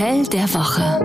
Hotel der Woche.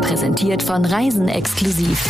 Präsentiert von Reisen exklusiv.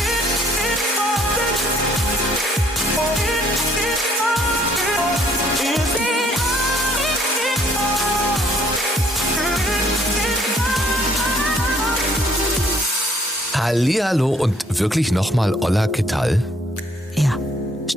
Hallihallo und wirklich nochmal Olla Ketal?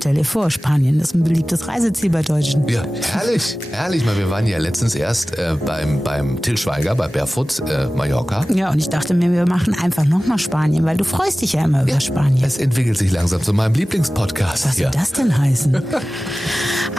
Ja, stell dir vor, Spanien ist ein beliebtes Reiseziel bei Deutschen. Ja, herrlich, herrlich. Mal, wir waren ja letztens erst äh, beim, beim Till Schweiger bei Barefoot äh, Mallorca. Ja, und ich dachte mir, wir machen einfach nochmal Spanien, weil du freust dich ja immer über Spanien. Es entwickelt sich langsam zu meinem Lieblingspodcast. Was soll ja. das denn heißen?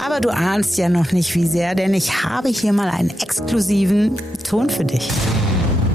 Aber du ahnst ja noch nicht, wie sehr, denn ich habe hier mal einen exklusiven Ton für dich.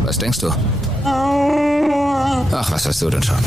Was denkst du? Ach, was weißt du denn schon?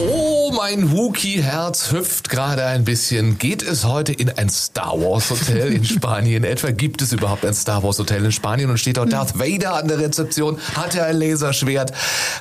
Oh, mein Wookie-Herz hüpft gerade ein bisschen. Geht es heute in ein Star Wars Hotel in Spanien? Etwa gibt es überhaupt ein Star Wars Hotel in Spanien und steht dort Darth Vader an der Rezeption? Hat er ein Laserschwert?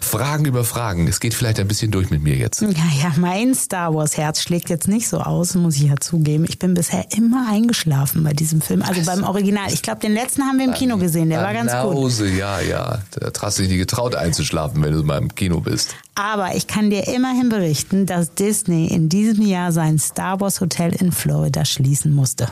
Fragen über Fragen. Es geht vielleicht ein bisschen durch mit mir jetzt. Ja, ja, mein Star Wars Herz schlägt jetzt nicht so aus, muss ich ja zugeben. Ich bin bisher immer eingeschlafen bei diesem Film, also beim Original. Ich glaube, den letzten haben wir im Kino gesehen, der war ganz gut. Hause, ja, ja. Da hast du dich nicht getraut einzuschlafen, wenn du mal im Kino bist. Aber ich kann dir immerhin berichten, dass Disney in diesem Jahr sein Star Wars Hotel in Florida schließen musste.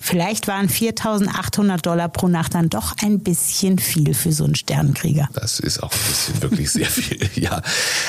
Vielleicht waren 4.800 Dollar pro Nacht dann doch ein bisschen viel für so einen Sternenkrieger. Das ist auch ein bisschen wirklich sehr viel. Ja,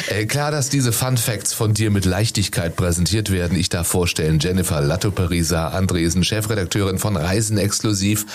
äh, klar, dass diese Fun Facts von dir mit Leichtigkeit präsentiert werden. Ich darf vorstellen Jennifer Latto-Parisa Andresen, Chefredakteurin von Reisen Exklusiv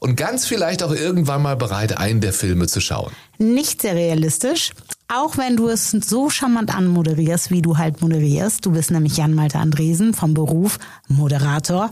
und ganz vielleicht auch irgendwann mal bereit, einen der Filme zu schauen. Nicht sehr realistisch, auch wenn du es so charmant anmoderierst, wie du halt moderierst. Du bist nämlich Jan-Malte Andresen vom Beruf Moderator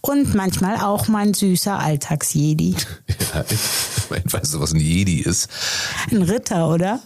und manchmal auch mein süßer Alltagsjedi. Ja, ich weißt du, was ein Jedi ist? Ein Ritter, oder?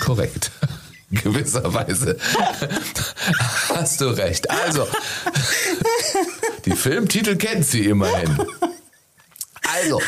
Korrekt. Gewisserweise hast du recht. Also, die Filmtitel kennt sie immerhin. Also,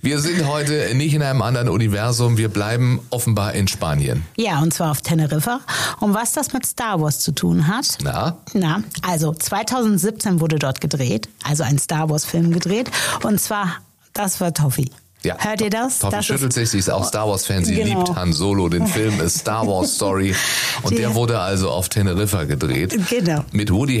wir sind heute nicht in einem anderen Universum. Wir bleiben offenbar in Spanien. Ja, und zwar auf Teneriffa. Und was das mit Star Wars zu tun hat? Na? Na, also 2017 wurde dort gedreht, also ein Star Wars Film gedreht. Und zwar, das war Toffee. Ja. Hört ihr das? Toffi das schüttelt sich, sie ist auch Star Wars-Fan, sie Genau. liebt Han Solo, den Film A Star Wars Story. Und der wurde also auf Teneriffa gedreht. Genau. Mit Woody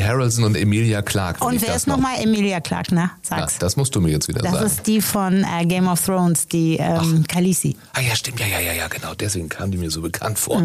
Harrelson und Emilia Clarke. Und wer das ist nochmal Emilia Clarke, ne? Ja, Sag's. das musst du mir jetzt wieder Das sagen. ist die von äh, Game of Thrones, die ähm, Khaleesi. ah ja, stimmt, ja, ja, ja, ja, genau. Deswegen kam die mir so bekannt vor.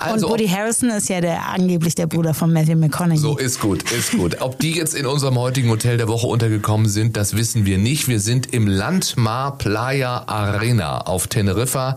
Also, und Woody Harrison ist ja der angeblich der Bruder von Matthew McConaughey. So, ist gut, ist gut. Ob die jetzt in unserem heutigen Hotel der Woche untergekommen sind, das wissen wir nicht. Wir sind im Landmar Playa Arena auf Teneriffa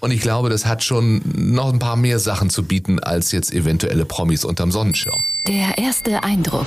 und ich glaube, das hat schon noch ein paar mehr Sachen zu bieten als jetzt eventuelle Promis unterm Sonnenschirm. Der erste Eindruck.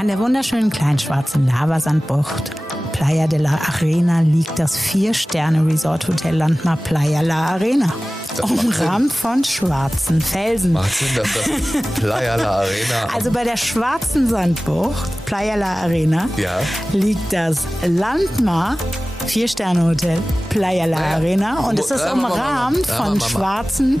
An der wunderschönen kleinen schwarzen Lavasandbucht Playa de la Arena liegt das Vier-Sterne-Resort-Hotel Landmar Playa la Arena. Umrahmt von schwarzen Felsen. Macht Sinn, dass das Playa La Arena Also bei der schwarzen Sandbucht, Playa la Arena, Ja. liegt das Landmar Vier-Sterne-Hotel Playa la Arena und es ist umrahmt von schwarzen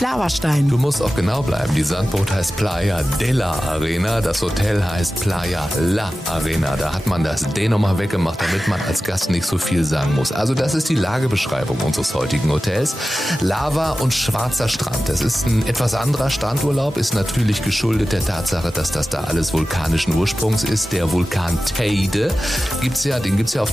Lavasteinen. Du musst auch genau bleiben. Die Sandbucht heißt Playa de la Arena. Das Hotel heißt Playa La Arena. Da hat man das D nochmal weggemacht, damit man als Gast nicht so viel sagen muss. Also das ist die Lagebeschreibung unseres heutigen Hotels. Lava und schwarzer Strand. Das ist ein etwas anderer Strandurlaub, ist natürlich geschuldet der Tatsache, dass das da alles vulkanischen Ursprungs ist. Der Vulkan Teide gibt's ja, den gibt's ja auf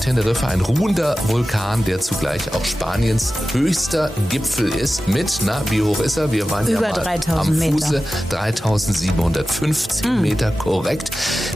Teneriffa, ein ruhender Vulkan, der zugleich auch Spaniens höchster Gipfel ist. Mit, na, wie hoch ist er? Wir waren ja Über mal 3000 am Meter. Fuße 3715 Meter, korrekt.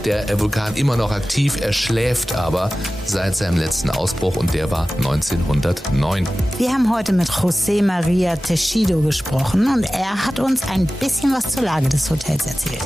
Der äh, Vulkan immer noch aktiv, er schläft aber seit seinem letzten Ausbruch und der war 1909. Wir haben heute mit José Maria Techido gesprochen und er hat uns ein bisschen was zur Lage des Hotels erzählt.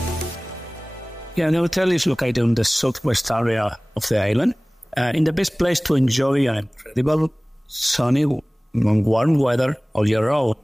Yeah, the hotel is located in the southwest area of the island, uh, in the best place to enjoy an incredible sunny and warm weather all year round.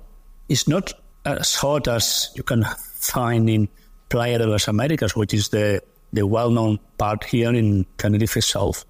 It's not as hot as you can find in Playa de las Americas, which is the, the well-known part here in Tenerife South.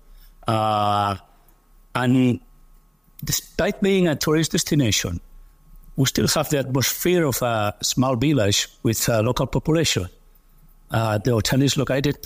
Uh, and despite being a tourist destination, we still have the atmosphere of a small village with a local population. Uh, the hotel is located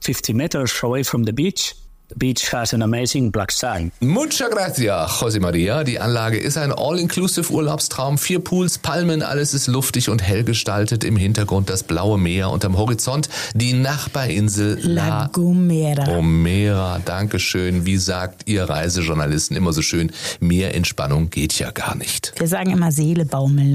50 meters away from the beach. The beach has an amazing black sand. Mucha gracia, José Maria. Die Anlage ist ein All-Inclusive Urlaubstraum. Vier Pools, Palmen, alles ist luftig und hell gestaltet. Im Hintergrund das blaue Meer und am Horizont die Nachbarinsel La Gomera. Gomera. Dankeschön. Wie sagt ihr Reisejournalisten immer so schön, mehr Entspannung geht ja gar nicht. Wir sagen immer Seele baumeln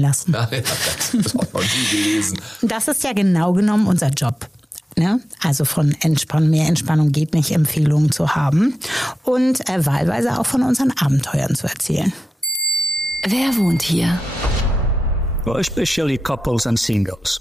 lassen. Ja, das ist auch noch nie gelesen. Das ist ja genau genommen unser Job. Ne? Also von Entspannung, mehr Entspannung geht nicht, Empfehlungen zu haben und äh, wahlweise auch von unseren Abenteuern zu erzählen. Wer wohnt hier? Well, especially couples and singles.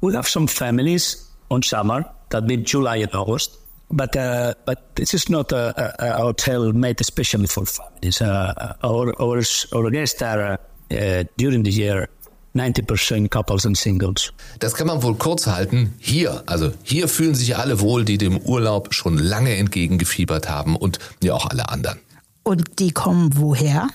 We have some families on summer that mean July and August, but uh, but this is not a, a, a hotel made especially for families. Uh, our, our our guests are uh, during the year 90% couples and singles. Das kann man wohl kurz halten. Hier, also hier fühlen sich alle wohl, die dem Urlaub schon lange entgegengefiebert haben und ja auch alle anderen. Und die kommen woher?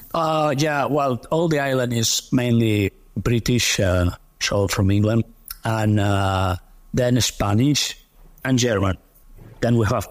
Uh, yeah, well, all the island is mainly British, uh, so from England, and uh, then Spanish and German. Then we have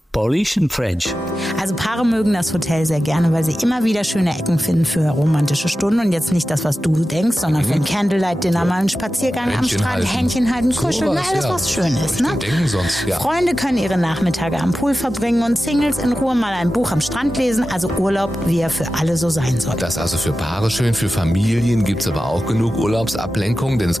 Polish and French. Also Paare mögen das Hotel sehr gerne, weil sie immer wieder schöne Ecken finden für romantische Stunden und jetzt nicht das, was du denkst, sondern für ein Candlelight-Dinner, mal einen Spaziergang am Händchen Strand, halten. Händchen halten, kuscheln, Sowas, alles ja. was schön ist. Ne? denken sonst, ja. Freunde können ihre Nachmittage am Pool verbringen und Singles in Ruhe mal ein Buch am Strand lesen, also Urlaub, wie er für alle so sein soll. Das also für Paare schön, für Familien gibt's aber auch genug Urlaubsablenkung, denn es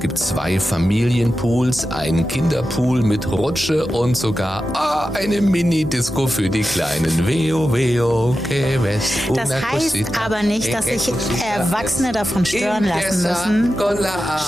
gibt zwei Familienpools, einen Kinderpool mit Rutsche und sogar ah, eine Mini-Disco für die Kleinen. Veo, veo, que ves una Das heißt cosita, aber nicht, dass sich Erwachsene davon stören lassen müssen.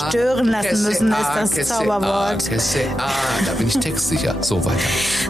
Stören lassen müssen ist das Zauberwort. que se a. Da bin ich textsicher. So weiter.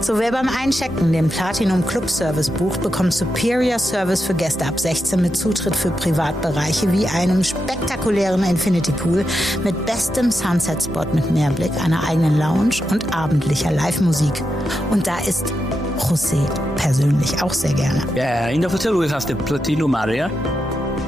So, wer beim Einchecken den Platinum Club Service bucht, bekommt Superior Service für Gäste ab 16 mit Zutritt für Privatbereiche wie einem spektakulären Infinity Pool mit bestem Sunset Spot mit Meerblick, einer eigenen Lounge und abendlicher Live-Musik. Und da ist José persönlich auch sehr gerne. Yeah, in the hotel we have the Platinum area,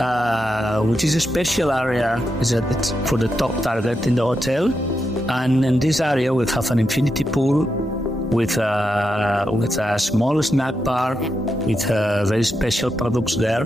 uh, which is a special area for the top target in the hotel. And in this area we have an infinity pool with a, with a small snack bar with uh, very special products there.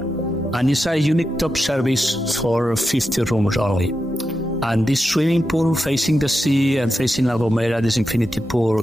And it's a unique top service for 50 rooms only. And this swimming pool facing the sea and facing La Gomera, this infinity pool,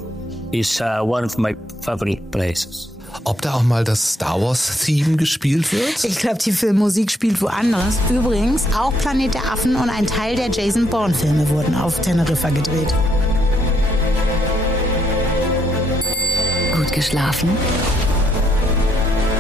is uh, one of my favorite places. Ob da auch mal das Star Wars Theme gespielt wird? Ich glaube, die Filmmusik spielt woanders. Übrigens, auch Planet der Affen und ein Teil der Jason Bourne-Filme wurden auf Teneriffa gedreht. Gut geschlafen?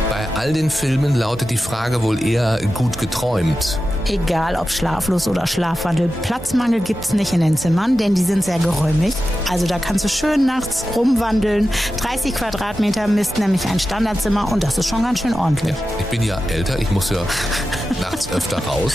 Bei all den Filmen lautet die Frage wohl eher gut geträumt. Egal ob schlaflos oder Schlafwandel, Platzmangel gibt's nicht in den Zimmern, denn die sind sehr geräumig. Also da kannst du schön nachts rumwandeln. 30 Quadratmeter misst nämlich ein Standardzimmer und das ist schon ganz schön ordentlich. Ich bin ja älter, ich muss ja nachts öfter raus.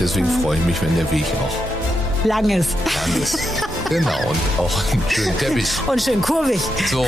Deswegen freue ich mich, wenn der Weg auch Langes lang ist. Genau, und auch einen schönen Teppich. und schön kurvig. So,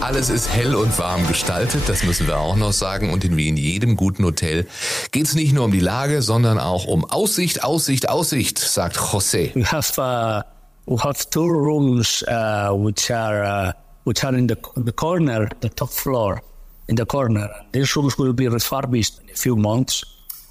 alles ist hell und warm gestaltet, das müssen wir auch noch sagen. Und in wie in jedem guten Hotel geht es nicht nur um die Lage, sondern auch um Aussicht, Aussicht, Aussicht, sagt José. we have uh, we have two rooms uh, which are uh, which are in the the corner, the top floor, in the corner. These rooms will be refurbished in a few months,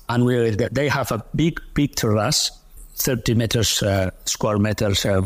and we they have a big big terrace, thirty meters uh, square meters uh,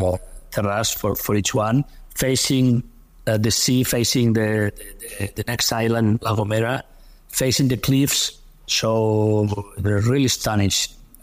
terrace for for each one, facing uh, the sea, facing the, the the next island, La Gomera, facing the cliffs. So they're really stunning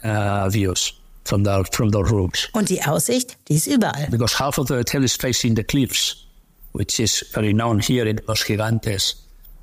uh, views from the from the rooms Und die Aussicht, die ist überall. because half of the hotel is facing the cliffs, which is very known here in Los Gigantes.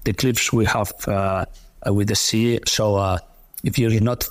The cliffs we have uh, uh, with the sea. So uh, if you're not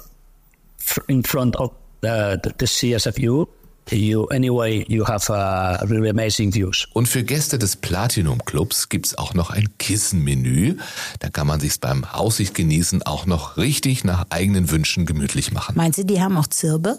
in front of the, the, the sea as a view, you anyway you have uh, really amazing views. Und für Gäste des Platinum Clubs gibt's auch noch ein Kissenmenü. Da kann man sich's beim Aussicht genießen auch noch richtig nach eigenen Wünschen gemütlich machen. Meinst du, die haben auch Zirbe?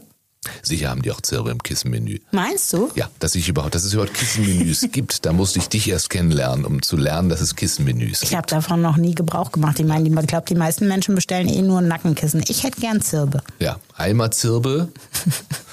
Sicher haben die auch Zirbe im Kissenmenü. Meinst du? Ja, dass ich überhaupt, dass es überhaupt Kissenmenüs gibt, da musste ich dich erst kennenlernen, um zu lernen, dass es Kissenmenüs Ich gibt. habe davon noch nie Gebrauch gemacht. Ich meine, ich glaube, die meisten Menschen bestellen eh nur ein Nackenkissen. Ich hätte gern Zirbe. Ja, einmal Zirbe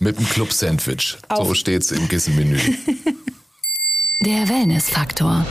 mit einem Club-Sandwich. So steht's im Kissenmenü. Der Wellness-Faktor.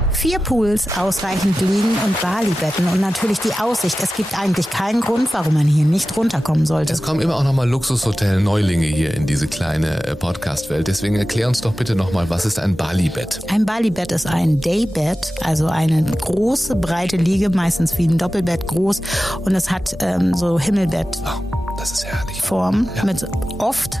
Vier Pools, ausreichend Liegen und Bali-Betten und natürlich die Aussicht. Es gibt eigentlich keinen Grund, warum man hier nicht runterkommen sollte. Es kommen immer auch nochmal Luxushotel-Neulinge hier in diese kleine äh, Podcast-Welt. Deswegen erklär uns doch bitte nochmal, was ist ein Bali-Bett? Ein Bali-Bett ist ein Daybed, also eine große, breite Liege, meistens wie ein Doppelbett groß. Und es hat ähm, so Himmelbett. Oh, das ist herrlich. Form ja. mit oft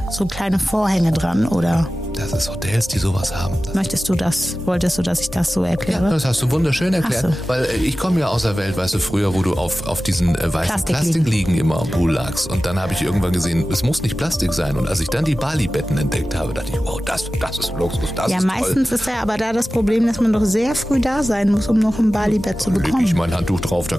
so kleine Vorhänge dran oder das ist Hotels, die sowas haben. Möchtest du das, wolltest du, dass ich das so erkläre? Ja, das hast du wunderschön erklärt. So. Weil äh, ich komme ja aus der Welt, weißt du, früher, wo du auf, auf diesen äh, weißen Plastikliegen Plastik immer am Pool lagst. Und dann habe ich irgendwann gesehen, es muss nicht Plastik sein. Und als ich dann die Bali-Betten entdeckt habe, dachte ich, wow, das, das ist Luxus, das ja, ist meistens toll. ist ja aber da das Problem, dass man doch sehr früh da sein muss, um noch ein Bali-Bett zu bekommen. Ich mein Handtuch drauf, da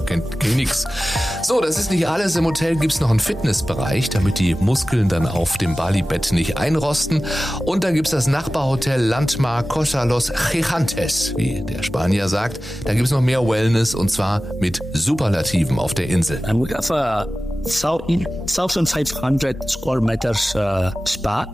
kennt nichts. So, das ist nicht alles. Im Hotel gibt es noch einen Fitnessbereich, damit die Muskeln dann auf dem Bali-Bett nicht einrosten. Und dann gibt es das Nachbarhotel Hotel Landmar Costa Los Gigantes, wie der Spanier sagt. Da gibt es noch mehr Wellness und zwar mit Superlativen auf der Insel. And we have a 1,500 square meters uh, spa,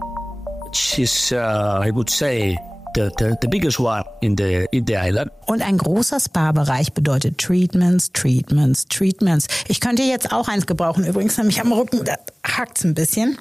which is, uh, I would say, the, the, the biggest one in the, in the island. Und ein großer Spa-Bereich bedeutet Treatments, Treatments, Treatments. Ich könnte jetzt auch eins gebrauchen, übrigens nämlich am Rücken, da hackt's ein bisschen.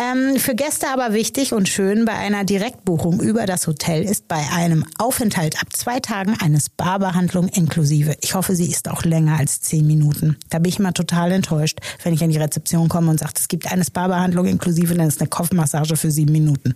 Ähm, für Gäste aber wichtig und schön, bei einer Direktbuchung über das Hotel ist bei einem Aufenthalt ab zwei Tagen eine Spa-Behandlung inklusive. Ich hoffe, sie ist auch länger als zehn Minuten. Da bin ich immer total enttäuscht, wenn ich an die Rezeption komme und sagt, es gibt eine Spa-Behandlung inklusive, dann ist eine Kopfmassage für sieben Minuten.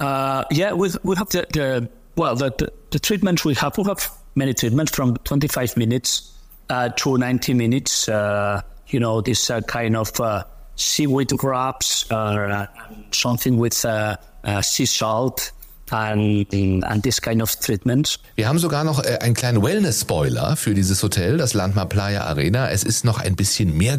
Uh, yeah, we we have the, the well the, the, the treatments we have we have many treatments from 25 minutes uh, to 90 minutes. Uh, you know, this uh, kind of uh, seaweed wraps or uh, something with sea salt. And, and this kind of treatment. Wir haben sogar noch äh, einen kleinen Wellness-Spoiler für dieses Hotel, das Landmar Playa Arena. Es ist noch ein bisschen mehr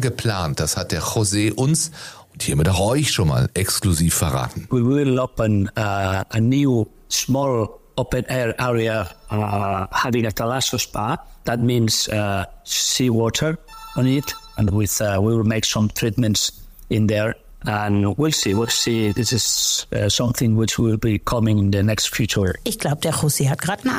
geplant. Das hat der José uns und hiermit auch euch schon mal exklusiv verraten. We will open uh, a new small open air area uh, having a Talasso spa. That means uh, seawater on it, and with uh, we will make some treatments in there. And we'll see, we'll see. This is uh, something which will be coming in the next future. Ich glaube, der José hat gerade einen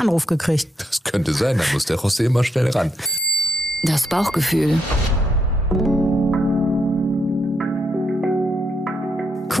Anruf gekriegt. Das könnte sein, da muss der José immer schnell ran. Das Bauchgefühl.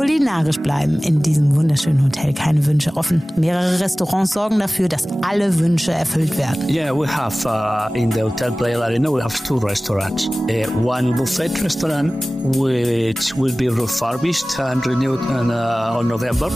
Kulinarisch bleiben in diesem wunderschönen Hotel keine Wünsche offen. Mehrere Restaurants sorgen dafür, dass alle Wünsche erfüllt werden. Yeah, we have uh, in the Hotel Playa Arena we have two restaurants. Uh, one buffet restaurant which will be refurbished and renewed in, uh, on November,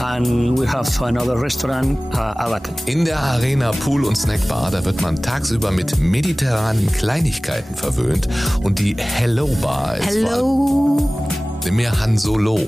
and we have another restaurant uh, Alacan. In der Arena Pool und Snackbar, da wird man tagsüber mit mediterranen Kleinigkeiten verwöhnt und die Hello Bar ist Hello mehr Han Solo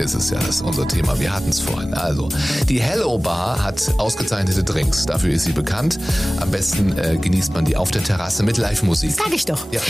ist es ja, das ist unser Thema. Wir hatten es vorhin. Also, die Hello Bar hat ausgezeichnete Drinks. Dafür ist sie bekannt. Am besten äh, genießt man die auf der Terrasse mit Live-Musik. Sag ich doch. Ja.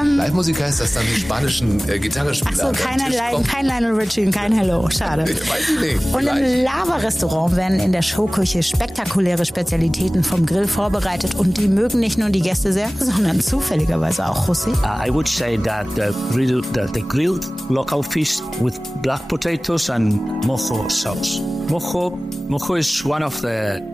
Ähm, Live-Musik heißt, dass dann die spanischen äh, Gitarrespieler Ach so, keine Line, kein Lionel Richie und kein Hello. Schade. ich weiß nicht. Und im Lava-Restaurant werden in der Showküche spektakuläre Spezialitäten vom Grill vorbereitet und die mögen nicht nur die Gäste sehr, sondern zufälligerweise auch José. Uh, I would say that the, grill, the, the grilled local fish with black potatoes and mojo sauce. Mojo, mojo is one of the,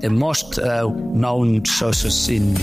the most uh, known sauces in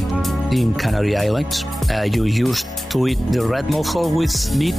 in Canary Islands. Uh, you use to eat the red mojo with meat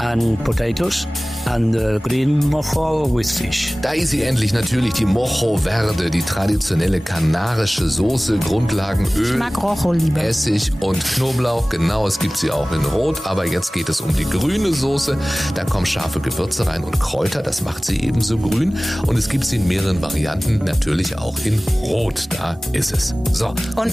and potatoes and the green mojo with fish. Da ist sie endlich natürlich die Mojo Verde, die traditionelle kanarische Soße, Grundlagenöl, ich mag Rojo lieber. Essig und Knoblauch. Genau, es gibt sie auch in Rot, aber jetzt geht es um die grüne Soße. Da kommen scharfe Gewürze rein und Kräuter, das macht sie ebenso grün. Und es gibt sie in mehreren Varianten, natürlich auch in Rot. Da ist es. So. Und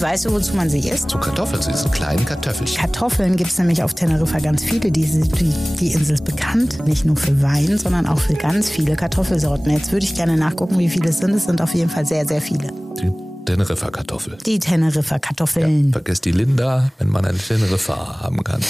weißt du, wozu man sie isst? Zu Kartoffeln, zu diesen kleinen Kartoffelchen. Kartoffeln gibt es nämlich auf Teneriffa ganz viele. Die, die, die Insel ist bekannt, nicht nur für Wein, sondern auch für ganz viele Kartoffelsorten. Jetzt würde ich gerne nachgucken, wie viele es sind. Es sind auf jeden Fall sehr, sehr viele. Die Teneriffa-Kartoffel. Die Teneriffa-Kartoffeln. Ja, vergesst die Linda, wenn man eine Teneriffa haben kann.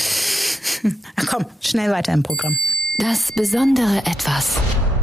Komm, schnell weiter im Programm. Das besondere Etwas.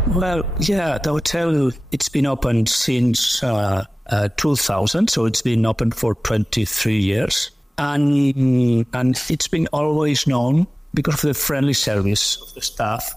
Well, yeah, the hotel, it's been open since uh, uh, 2000, so it's been open for 23 years. And, and it's been always known because of the friendly service of the staff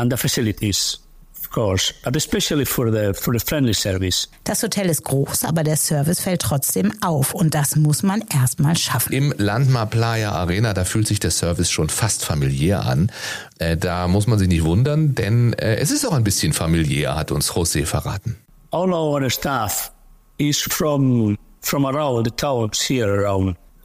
and the facilities of course, but especially for the for the friendly service. Das Hotel ist groß, aber der Service fällt trotzdem auf und das muss man erstmal schaffen. Im Landmar Playa Arena, da fühlt sich der Service schon fast familiär an. Äh, da muss man sich nicht wundern, denn äh, es ist auch ein bisschen familiär, hat uns José verraten. All our staff is from from around the towns here around.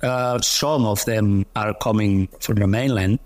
Uh, some of them are coming from the mainland,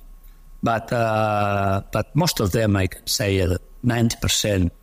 but uh, but most of them, I can say, uh, ninety percent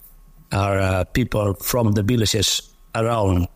are uh, people from the villages around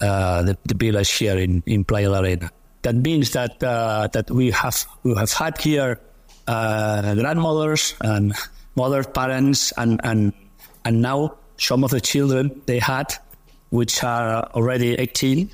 uh, the, the village here in in Playa La Arena. That means that uh, that we have we have had here uh, grandmothers and mother parents and and and now some of the children they had, which are already eighteen,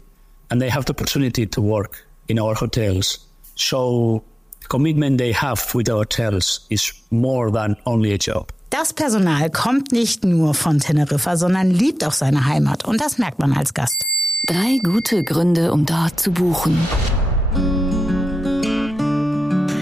and they have the opportunity to work in our hotels. So commitment they have with our hotels is more than only a job. Das Personal kommt nicht nur von Teneriffa, sondern liebt auch seine Heimat und das merkt man als Gast. Drei gute Gründe, um dort zu buchen.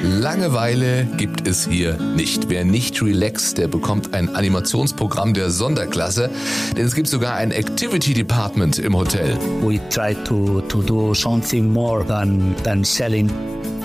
Langeweile gibt es hier nicht. Wer nicht relaxt, der bekommt ein Animationsprogramm der Sonderklasse, denn es gibt sogar ein Activity Department im Hotel. We try to, to do something more than, than selling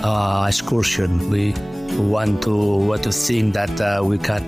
uh, excursion. We want to, want to think that uh, we can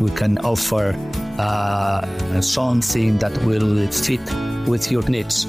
we can offer uh, something that will fit with your needs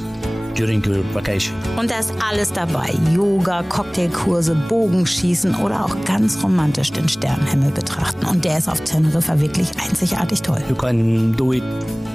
during your vacation. Und da ist alles dabei. Yoga, Cocktailkurse, Bogenschießen oder auch ganz romantisch den Sternenhimmel betrachten. Und der ist auf Teneriffa wirklich einzigartig toll. You can do it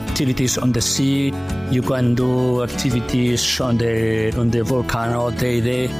activities on the sea. You can do activities on the on the volcano day day,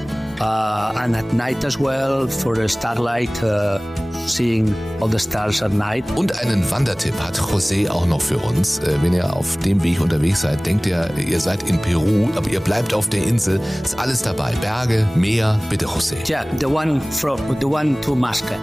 uh, and at night as well for the starlight, uh, seeing all the stars at night. Und einen Wandertipp hat José auch noch für uns. Äh, Wenn ihr auf dem Weg unterwegs seid, denkt ihr, ihr seid in Peru, aber ihr bleibt auf der Insel. Ist alles dabei. Berge, Meer, bitte José. Yeah, the one from the one to Masca.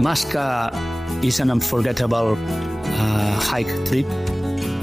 Masca is an unforgettable uh, hike trip.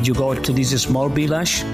You go to this small village,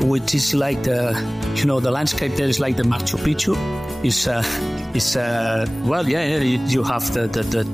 which is like the, you know, the landscape there is like the Machu Picchu. Is uh, is uh, well, yeah, you, have the, the, the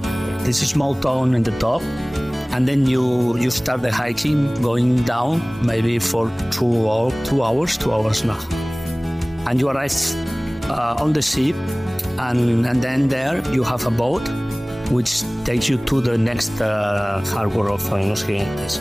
this small town in the top, and then you you start the hiking, going down maybe for two or two hours, two hours now, and you arrive uh, on the ship, and, and then there you have a boat which takes you to the next uh, harbor of uh, Los Gigantes.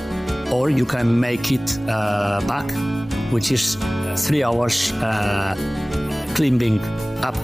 Or you can make it uh, back, which is three hours climbing up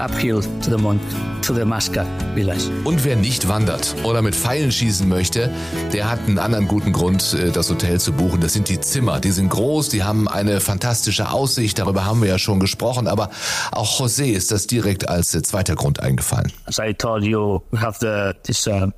uphill to the mount, to the Masca village. Und wer nicht wandert oder mit Pfeilen schießen möchte, der hat einen anderen guten Grund, äh, das Hotel zu buchen. Das sind die Zimmer. Die sind groß, die haben eine fantastische Aussicht. Darüber haben wir ja schon gesprochen. Aber auch José ist das direkt als äh, zweiter Grund eingefallen. As I told you, we have the this uh,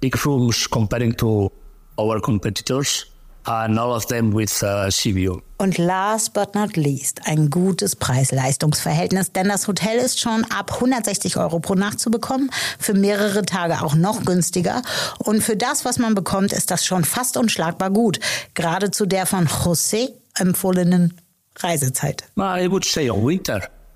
big rooms comparing to our competitors, and all of them with uh, view. Und last but not least, ein gutes Preis-Leistungs-Verhältnis, denn das Hotel ist schon ab 160 Euro pro Nacht zu bekommen, für mehrere Tage auch noch günstiger. Und für das, was man bekommt, ist das schon fast unschlagbar gut. Gerade zu der von José empfohlenen Reisezeit. Well, I would say winter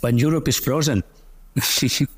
when Europe is frozen.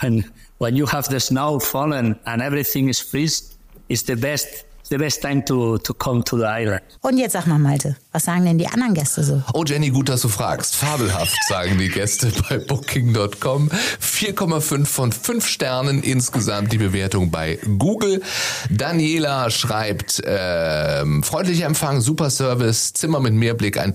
when when you have the snow fallen and everything is freeze, it's the best the best time to, to come to the island. Und jetzt sag mal, Malte, was sagen denn die anderen Gäste so? Oh Jenny, gut, dass du fragst. Fabelhaft, sagen die Gäste bei Booking.com. 4,5 von 5 Sternen insgesamt die Bewertung bei Google. Daniela schreibt, ähm, freundlicher Empfang, super Service, Zimmer mit Meerblick, ein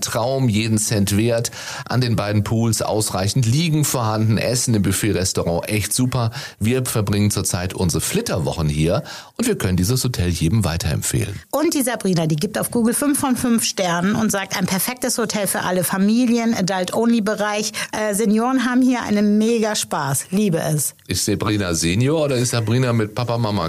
Traum, jeden Cent wert. An den beiden Pools ausreichend Liegen vorhanden, Essen im Buffet-Restaurant, echt super. Wir verbringen zurzeit unsere Flitterwochen hier und wir können dieses Hotel jedem weiterempfehlen. Und die Sabrina, die gibt auf Google 5 von 5 Sternen und sagt, ein perfektes Hotel für alle Familien, Adult-Only-Bereich. Äh, Senioren haben hier einen mega Spaß. Liebe es. Ist Sabrina Senior oder ist Sabrina mit Papa Mama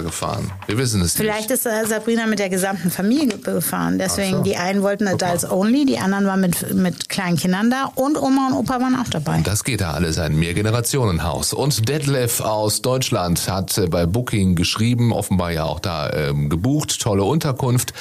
gefahren? Wir wissen es Vielleicht nicht. ist äh, Sabrina mit der gesamten Familie gefahren. Deswegen, die einen wollten Adults Only, die anderen waren mit, mit kleinen Kindern da und Oma und Opa waren auch dabei. Das geht da alles ein Mehrgenerationenhaus. Und Detlef aus Deutschland hat äh, bei Booking geschrieben, offenbar ja auch da ähm, gebucht, tolle Unterkunft.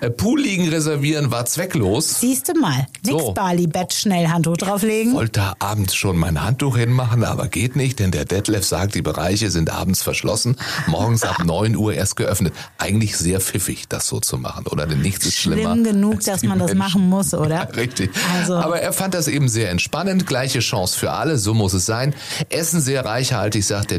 Äh, Poolliegen reservieren war zwecklos. Siehst du mal. Nix So. Bali, Bett, schnell Handtuch drauflegen. Wollte da abends schon mein Handtuch hinmachen, aber geht nicht, denn der Detlef sagt, die Bereiche sind abends verschlossen, morgens ab 9 Uhr erst geöffnet. Eigentlich sehr pfiffig, das so zu machen, oder? Denn nichts ist schlimmer. Schlimm genug, dass man das Menschen. machen muss, oder? Richtig. Also- Aber er fand das eben sehr entspannend. Gleiche Chance für alle, so muss es sein. Essen sehr reichhaltig, sagt der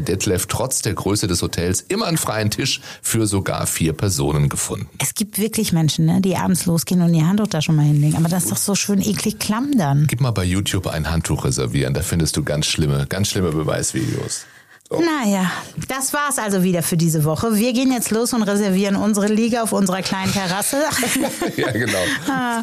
Detlef, trotz der Größe des Hotels. Immer einen freien Tisch für sogar vier Personen gefunden. Es gibt wirklich Menschen, ne, die abends losgehen und ihr Handtuch da schon mal hinlegen. Aber das ist doch so schön eklig klamm dann. Gib mal bei YouTube ein Handtuch reservieren, da findest du ganz schlimme, ganz schlimme Beweisvideos. Naja, das war's also wieder für diese Woche. Wir gehen jetzt los und reservieren unsere Liga auf unserer kleinen Terrasse. ja, genau. Ah,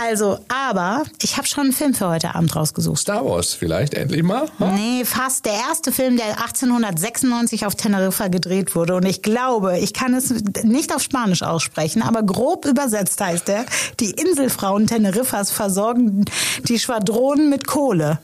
also, aber ich habe schon einen Film für heute Abend rausgesucht. Star Wars vielleicht endlich mal. Hm? Nee, fast der erste Film, der 1896 auf Teneriffa gedreht wurde. Und ich glaube, ich kann es nicht auf Spanisch aussprechen, aber grob übersetzt heißt er, die Inselfrauen Teneriffas versorgen die Schwadronen mit Kohle.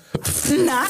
Na?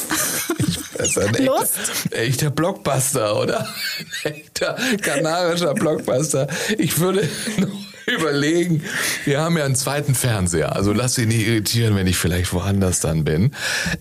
Das ist ein Lust? echter, echter Blockbuster, oder? Ein echter kanarischer Blockbuster. Ich würde überlegen, wir haben ja einen zweiten Fernseher, also lasst ihn nicht irritieren, wenn ich vielleicht woanders dann bin.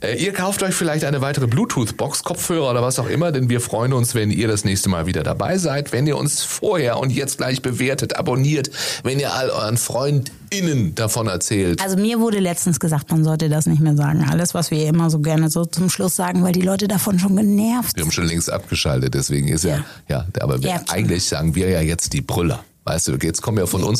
Äh, ihr kauft euch vielleicht eine weitere Bluetooth-Box, Kopfhörer oder was auch immer, denn wir freuen uns, wenn ihr das nächste Mal wieder dabei seid, wenn ihr uns vorher und jetzt gleich bewertet, abonniert, wenn ihr all euren FreundInnen davon erzählt. Also mir wurde letztens gesagt, man sollte das nicht mehr sagen. Alles, was wir immer so gerne so zum Schluss sagen, weil die Leute davon schon genervt Wir haben schon längst abgeschaltet, deswegen ist ja, ja, aber wir, Ja. eigentlich sagen wir ja jetzt die Brüller. Weißt du, jetzt kommen ja von uns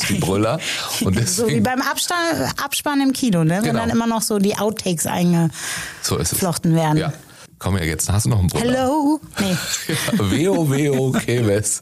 die Brüller und So wie deswegen, beim Abspann, Abspann im Kino, ne? wenn Genau. dann immer noch so die Outtakes so ist es. eingeflochten werden. Ja. Komm ja, jetzt hast du noch einen Brüller. Hello? Nee. Ja, Weo, weo, Keves.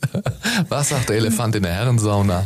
Was sagt der Elefant in der Herrensauna?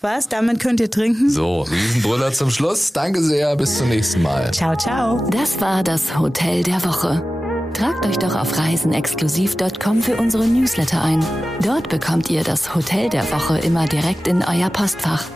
Was? Damit könnt ihr trinken? So, Riesenbrüller zum Schluss. Danke sehr, bis zum nächsten Mal. Ciao, ciao. Das war das Hotel der Woche. Tragt euch doch auf reisenexklusiv.com für unsere Newsletter ein. Dort bekommt ihr das Hotel der Woche immer direkt in euer Postfach.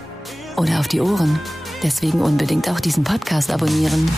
Oder auf die Ohren. Deswegen unbedingt auch diesen Podcast abonnieren.